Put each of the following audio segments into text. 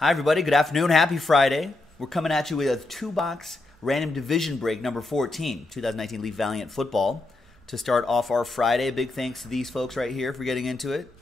Hi, everybody. Good afternoon. Happy Friday. We're coming at you with a two box random division break number 14, 2019 Leaf Valiant football. To start off our Friday, big thanks to these folks right here for getting into it.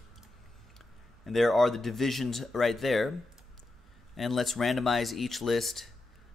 And there are the divisions right there. And let's randomize each list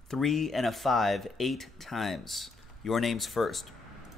three and a five, eight times. Your names first.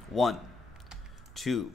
One, two,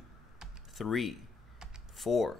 three, four,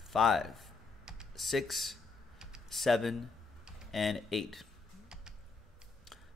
five, six, seven, and eight.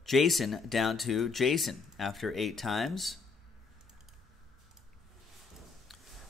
Jason down to Jason after eight times.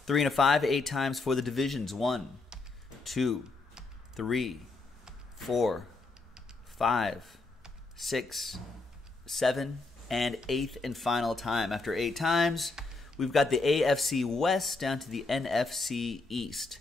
Three and a five, eight times for the divisions. One, two, three, four, five, six, seven, and eighth and final time. After eight times, we've got the AFC West down to the NFC East.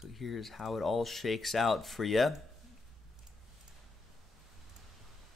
So here's how it all shakes out for you.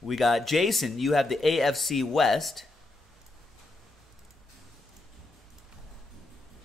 We got Jason, you have the AFC West.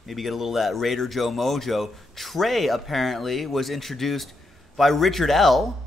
Maybe get a little that Raider Joe Mojo. Trey apparently was introduced by Richard L.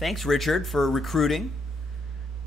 Thanks, Richard, for recruiting.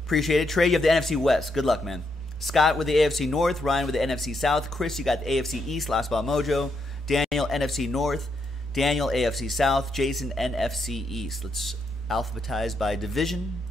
Appreciate it. Trey, you have the NFC West. Good luck, man. Scott with the AFC North. Ryan with the NFC South. Chris, you got the AFC East. Last Ball Mojo. Daniel, NFC North. Daniel, AFC South. Jason, NFC East. Let's alphabetize by division.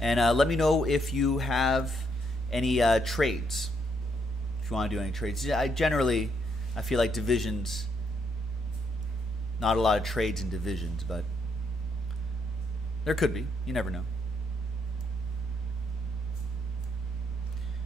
And uh, let me know if you have any uh, trades. If you want to do any trades, I generally I feel like divisions. Not a lot of trades in divisions, but there could be. You never know.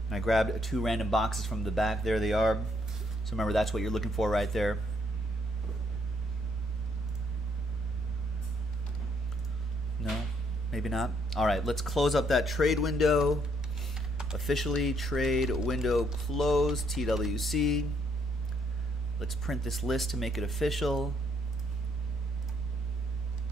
And I grabbed two random boxes from the back. There they are. So remember, that's what you're looking for right there. No. Maybe not. All right, let's close up that trade window. Officially, trade window closed, TWC. Let's print this list to make it official.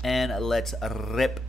And let's rip.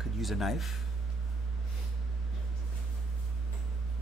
Could use a knife.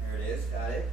There it is, got it.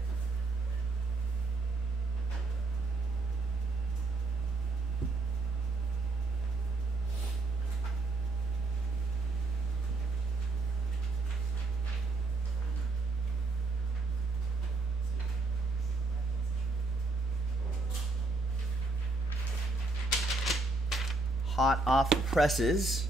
Hot off the presses.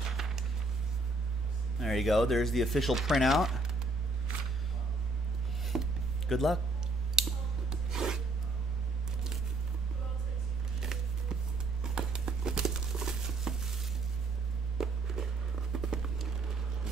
There you go. There's the official printout. Good luck.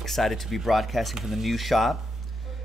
Excited to be broadcasting from the new shop.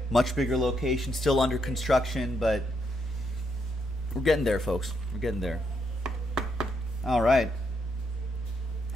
Much bigger location, still under construction, but we're getting there, folks. We're getting there. All right.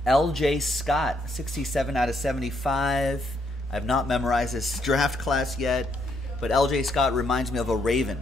LJ Scott, 67 out of 75. I have not memorized this draft class yet, but LJ Scott reminds me of a Raven.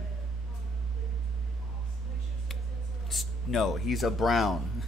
No, he's a Brown.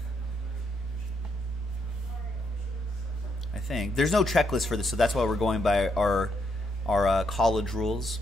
I think there's no checklist for this, so that's why we're going by our our uh, college rules.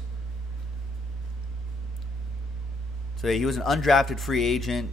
So he was an undrafted free agent.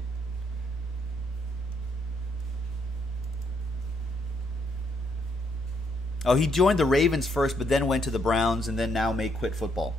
Oh, he joined the Ravens first, but then went to the Browns, and then now may quit football.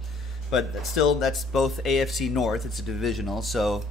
But still, that's both AFC North. It's a divisional, so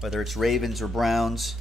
whether it's Ravens or Browns,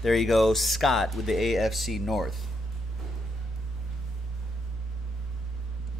there you go. Scott with the AFC North.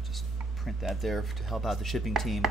Just print that there to help out the shipping team.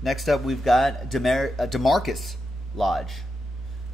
Next up, we've got Demar- uh, DaMarkus Lodge.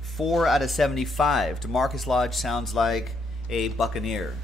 Four out of 75. DaMarkus Lodge sounds like a Buccaneer.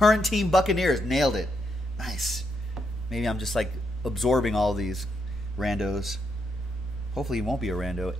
Current team Buccaneers nailed it. Nice. Maybe I'm just like absorbing all these randos. Hopefully, he won't be a rando.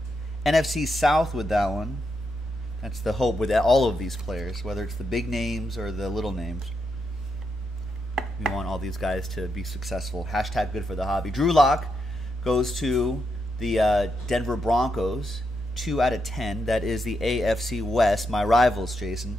NFC South with that one. That's the hope with all of these players, whether it's the big names or the little names. We want all these guys to be successful. Hashtag good for the hobby. Drew Lock goes to the uh, Denver Broncos. Two out of ten. That is the AFC West. My rivals, Jason.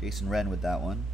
Jason Wren with that one.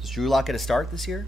Does Drew Lock get a start this year?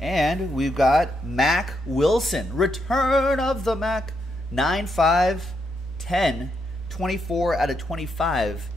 And we've got Mack Wilson. Return of the Mac. 9 5 10 24 out of 25.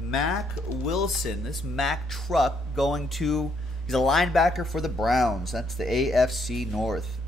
Mack Wilson, this Mac truck going to, he's a linebacker for the Browns. That's the AFC North.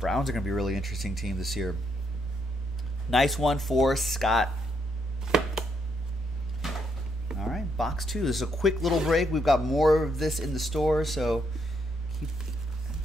Browns are going to be a really interesting team this year. Nice one for Scott. All right, box two. This is a quick little break. We've got more of this in the store, so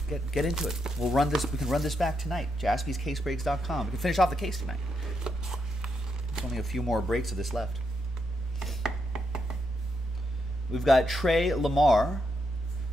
get get into it. We'll run this. We can run this back tonight. JaspysCaseBreaks.com. We can finish off the case tonight. There's only a few more breaks of this left. We've got Tre Lamar,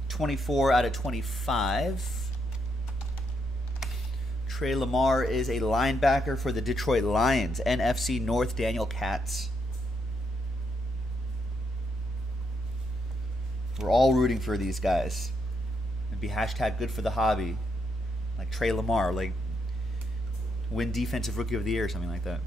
24 out of 25. Tre Lamar is a linebacker for the Detroit Lions. NFC North, Daniel Katz. We're all rooting for these guys. It'd be hashtag good for the hobby. Like Tre Lamar, like win defensive rookie of the year or something like that.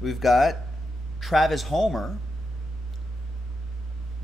We've got Travis Homer.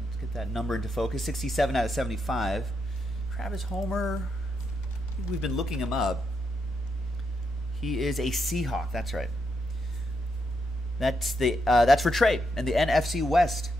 Let's get that number into focus. 67 out of 75. Travis Homer, we've been looking him up. He is a Seahawk. That's right. That's the uh, that's for Trey and the NFC West.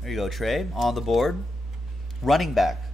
There you go, Trey on the board. Running back.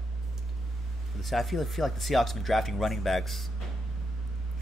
I feel I feel like the Seahawks have been drafting running backs.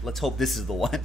Let's hope this is the one.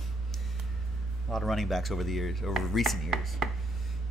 A lot of running backs over the years, over recent years.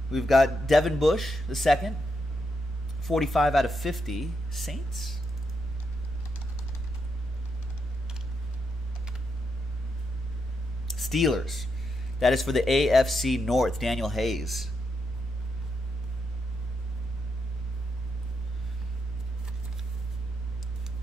We've got Devin Bush, the second, 45 out of 50. Saints. Steelers. That is for the AFC North, Daniel Hayes.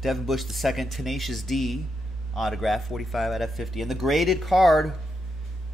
Devin Bush II, Tenacious D, autograph, 45 out of 50. And the graded card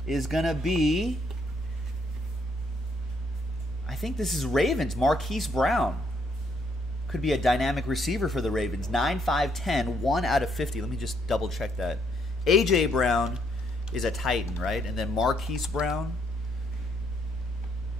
is going to be, I think this is Ravens, Marquise Brown. Could be a dynamic receiver for the Ravens. 9, 5, 10, 1 out of 50. Let me just double check that. A.J. Brown, is a Titan, right? And then Marquise Brown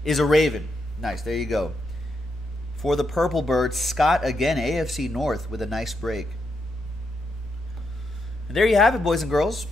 is a Raven. Nice. There you go. For the Purple Birds, Scott again, AFC North with a nice break. And there you have it, boys and girls.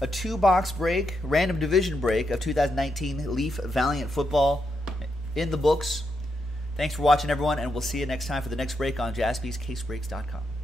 A two box break, random division break of 2019 Leaf Valiant football in the books. Thanks for watching, everyone, and we'll see you next time for the next break on jaspyscasebreaks.com.